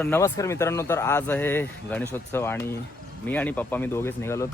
तर नमस्कार मित्रांनो तर आज आहे गणेशोत्सव आणि मी आणि पप्पा मी दोघेच निघालोत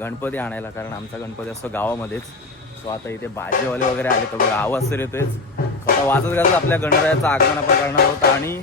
गणपती आणायला कारण आमचा गणपती असतो गावामध्येच. सो आता इथे भाजीवाले वगैरे आले तर बघा आवाज तर येतोच आता वाजत गाजत आपल्या गणरायाचं आगमन आपण करणार आहोत. आणि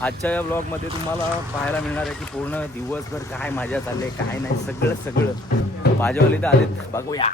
आजच्या या ब्लॉगमध्ये तुम्हाला पाहायला मिळणार आहे की पूर्ण दिवसभर काय मजा चालली काय नाही सगळं सगळं. भाजीवाले तर आलेत. बघूया.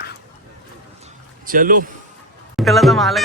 चलो. त्याला तर मालक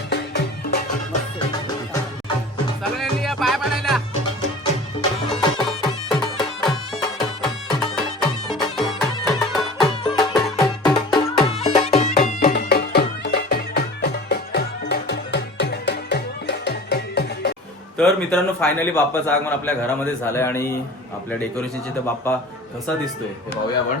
तर मित्रांनो फायनली बाप्पाचं आगमन आपल्या घरामध्ये झालंय आणि आपल्या डेकोरेशनचे तर बाप्पा कसा दिसतोय ते पाहूया आपण.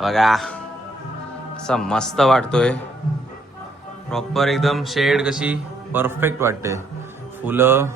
बघा असा मस्त वाटतोय. प्रॉपर एकदम शेड कशी परफेक्ट वाटते. फुलं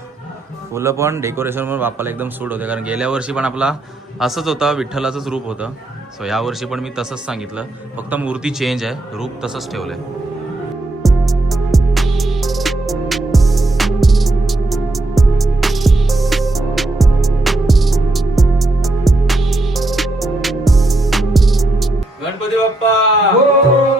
फुलं पण डेकोरेशन पण बाप्पाला एकदम सूट होते. कारण गेल्या वर्षी पण आपला असंच होतं विठ्ठलाचंच रूप होतं. सो यावर्षी पण मी तसंच सांगितलं. फक्त मूर्ती चेंज आहे रूप तसंच ठेवलं आहे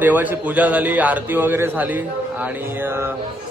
देवाची पूजा झाली आरती वगैरे झाली आणि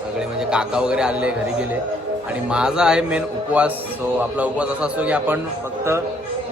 सगळे म्हणजे काका वगैरे आले घरी गेले. आणि माझा आहे मेन उपवास सो आपला उपवास असा असतो की आपण फक्त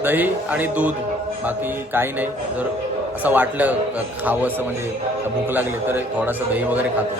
दही आणि दूध बाकी काही नाही. जर असं वाटलं खावं असं म्हणजे भूक लागली तर थोडंसं दही वगैरे खातो.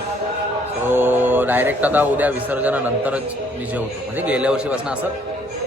सो डायरेक्ट आता उद्या विसर्जनानंतरच मी जेवतो. म्हणजे गेल्या वर्षीपासून असं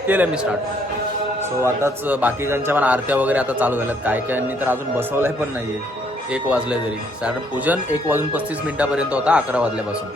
केलं मी स्टार्ट सो आताच बाकीच्यांच्या पण आरत्या वगैरे आता चालू झाल्यात. काय कायांनी तर अजून बसवलंय पण नाही आहे एक वाजले तरी. कारण पूजन एक वाजून पस्तीस मिनिटापर्यंत होता अकरा वाजल्यापासून.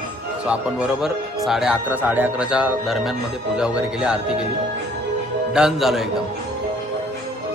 सो आपण बरोबर साडे अकरा साडे अकराच्या दरम्यानमध्ये पूजा वगैरे केली आरती केली. डन झालो एकदम.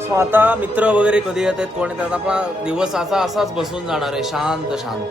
सो आता मित्र वगैरे कधी येत आहेत कोणी तर आपला दिवस असा असाच बसून जाणार आहे. शांत शांत.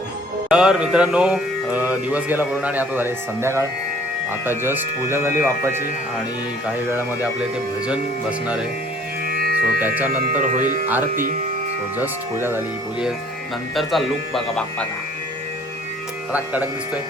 तर मित्रांनो दिवस गेला पूर्ण आणि आता झाले संध्याकाळ. आता जस्ट पूजा झाली बाप्पाची आणि काही वेळामध्ये आपल्या इथे भजन बसणार आहे. सो त्याच्यानंतर होईल आरती. सो जस्ट पूजा झाली. पूजे नंतरचा लुक बघा बाप्पाचा. बघा कडक दिसतोय.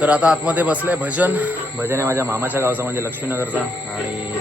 तर आता आतमध्ये बसलंय भजन. भजन आहे माझ्या मामाच्या गावचा म्हणजे लक्ष्मीनगरचा. आणि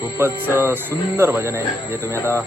खूपच सुंदर भजन आहे जे तुम्ही आता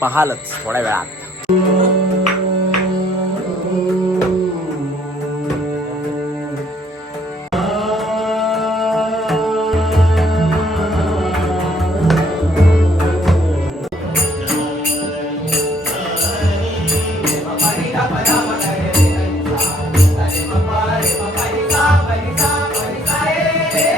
पाहालच थोड्या वेळात.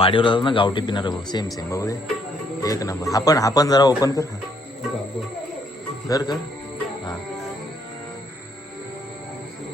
वाडीवर जातात ना गावठी पिणार भाऊ. सेम सेम बघू दे. एक नंबर. हा पण हा पण जरा ओपन कर. कर कर. हा.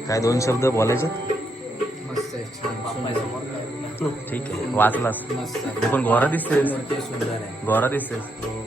काय दोन शब्द बोलायचे? मस्त आहे छान माझ्यासमोर काय. ठीक आहे. वाचलास. मस्त ते पण गोरा दिसते आहे. गोरा दिसते हो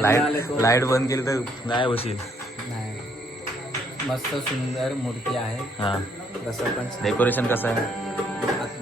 लाइट लाइट बंद केली तर काय होशील. नाही. मस्त सुंदर मूर्ती आहे. हा. कसं पण. डेकोरेशन कसं आहे?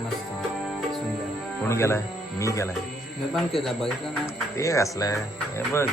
मस्त. कोणी केलाय मी केलाय मी पण केलं बघितलं ना. ते असलंय. हे बघ.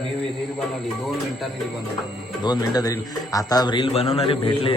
मी रील बनवली. दोन मिनिटात रील बनवली. दोन मिनिटात रील. आता रील बनवणारे भेटले.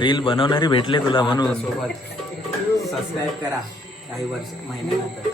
रील बनवणारे भेटले तुला म्हणून. सोबत सबस्क्राईब करा. काही वर्ष महिन्यानंतर.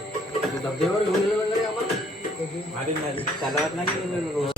धबधब्यावर घेऊन गेलो वगैरे आपण? चालवत नाही. गेलेलो रोज.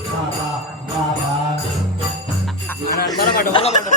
मला पाठव मला पाठव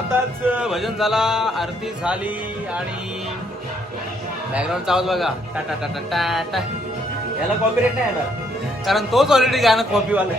आताच भजन झाला आरती झाली आणि बॅकग्राऊंडचा आवाज बघा. टा टा टा टा टा टा. याला कॉपीराईट नाही येणार. कारण तोच ऑलरेडी गाणं कॉपीवाला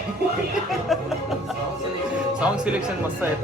सॉन्ग सिलेक्शन मस्त आहे.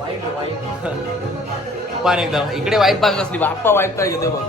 पण एकदम इकडे वाईफ बाग असली बाप्पा वाईफ काय घेतो बघ.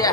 या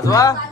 咋子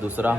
दिवस दुसरा.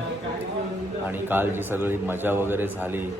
आणि काल जी सगळी मजा वगैरे झाली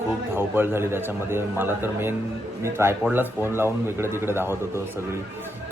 खूप धावपळ झाली त्याच्यामध्ये. मला तर मेन मी ट्रायपॉडलाच फोन लावून इकडे तिकडे धावत होतो. सगळी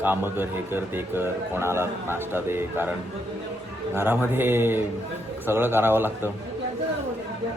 कामं कर हे कर ते कर कोणाला नाश्ता दे कारण घरामध्ये सगळं करावं लागतं.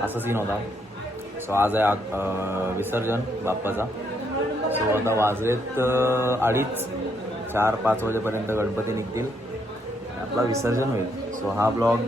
असं सीन होता. सो आज आहे आ- विसर्जन बाप्पाचा. सो आता वाजलेत अडीच चार पाच वाजेपर्यंत गणपती निघतील. आपला विसर्जन होईल. सो हा ब्लॉग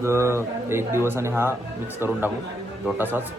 एक दिवस आणि हा मिक्स करून टाकू. छोटासाच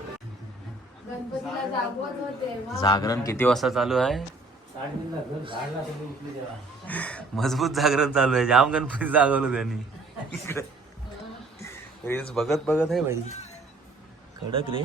जागरण किती वाजता चालू आहे? मजबूत जागरण चालू आहे. जाम गणपती जागवलं त्यांनी. रील्स बघत बघत आहे भाई. कडक रे.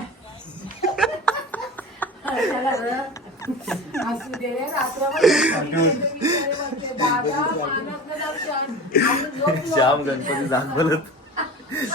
असू दे रे रात्रभर गणपती बिचारे बसले. दादा मानसनं दर्शन आणि झोप श्याम गणपती जागवलत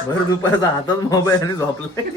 भर दुपारचा हातात मोबाईल आणि झोपलाय.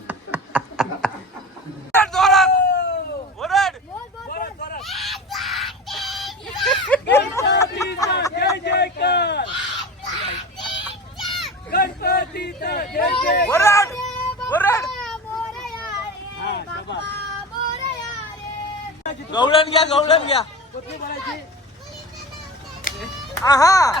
आहा.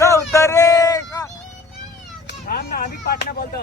नव्हतरे आम्ही पाटणा बोलतो.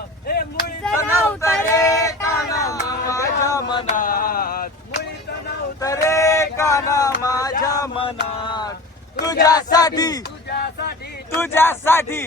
नव्हतरे काना. माझ्या मनात. मुळीच नव्हतरे काना माझ्या मनात. तुझ्यासाठी. तुझ्यासाठी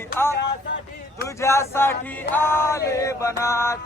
तुझ्यासाठी आले बनात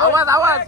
आवाज आवाज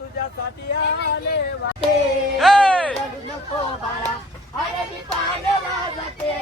तुझ्यासाठी आले वा- ए! नको बाळा अरे मी पाण्याला जाते.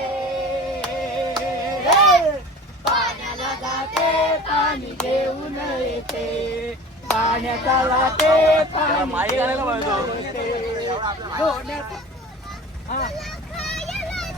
पाण्याला जाते पाणी घेऊन येते. पाण्याचा लाटे पाणी माई घालायला पाहिजे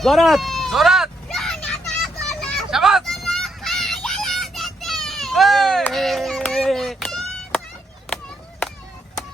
जोरात. जोरात! ए!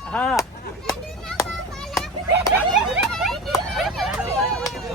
हा.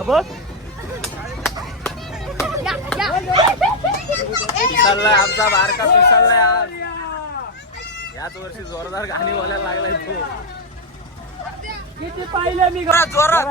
बघ आमचा बारका पिसाललाय आज. याच वर्षी जोरदार गाणी बोलायला लागलाय तो. किती पाहिलं मी जोरात.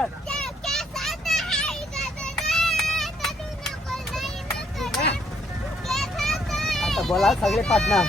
आता बोला सगळे पाटणा.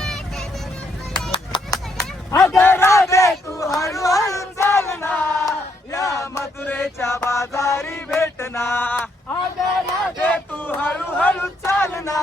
अगं राधे तू हळूहळू चालना. या मथुरेच्या बाजारी भेटना. अगं राधे. ते तू हळूहळू चालना.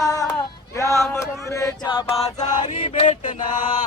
या मथुरेच्या बाजारी भेटना.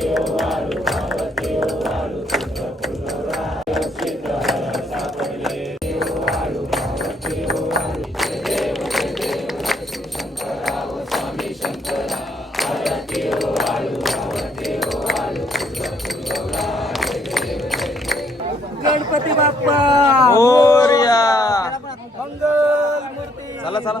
चला चला.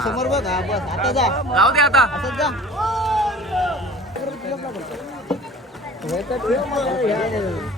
समोर बघ. हा, बस. आता जा. जाऊ दे आता. असंच जा.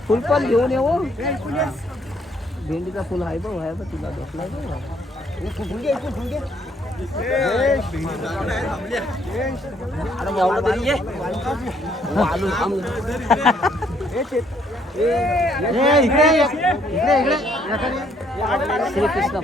फुलपान घेऊन येऊ भेंडीचा फुल आहे बघ आहे बघ तुला भेटलाय अरे एवढं तरी ये आलू थांब इकडे इकडे इकडे श्रीकृष्ण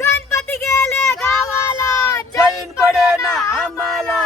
गणपती गेले गावाला जैन पडे ना आम्हाला.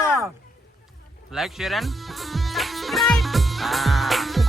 लाईक शेअर सबस्क्राईब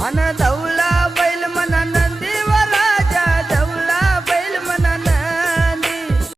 अन